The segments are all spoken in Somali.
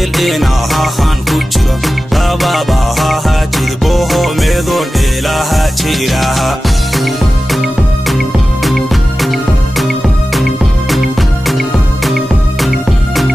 ilinahahan ku jiro lababahaha jidboho meedoon eelaha jiraha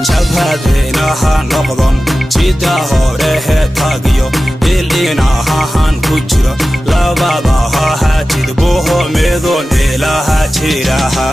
jabhadeenaha noqdon jida horehe tagiyo ilinahahan ku jiro lababahaha jidboho meedoon eelaha jiraha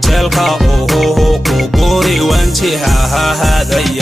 jeelka uhuhu kuguri wanjihahahadayaha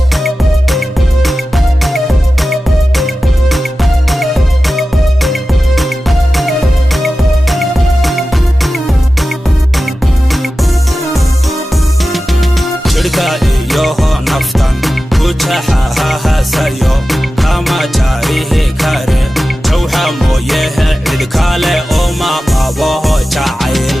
cid kale oo ma qaboho jacayl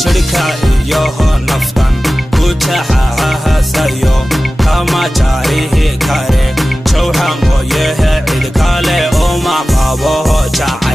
jidhka iyoho naftan ku jaxahahasayo kama jaarihi kare jawxa mooyehe cid kale oo ma qaboho jacayl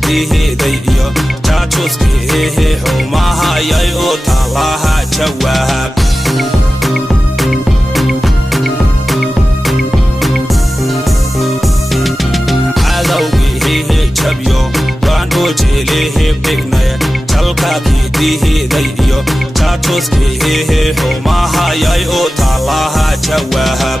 cadowgihihi jabyo waan oo jeelehe begne jalka kiidihiday iyo jaajuskihihi xumahayay oo taalaha jawaab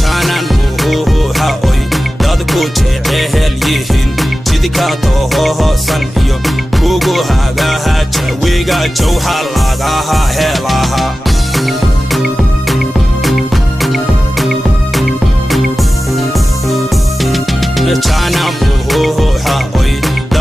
jaanan uhuha oy dadku jecehel yihiin jidka tohohosan iyo kugu hagaha jawiga jawha lagaha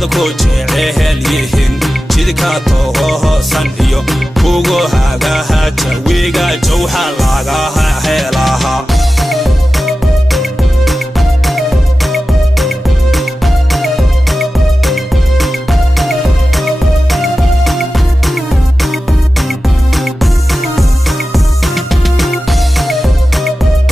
dadku jecehel yihiin jidka iyo. Kugu hagaha jawiga jawha lagaha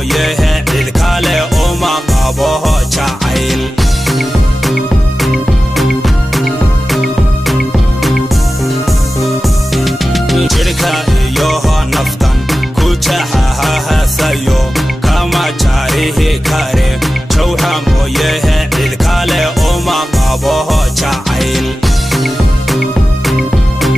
hooye xilkale uma qabo jacayl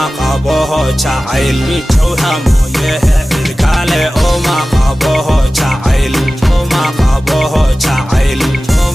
maqabo jacayl jawhamo yehe cirkale oo maqabo jacayl oo maqabo jacayl oo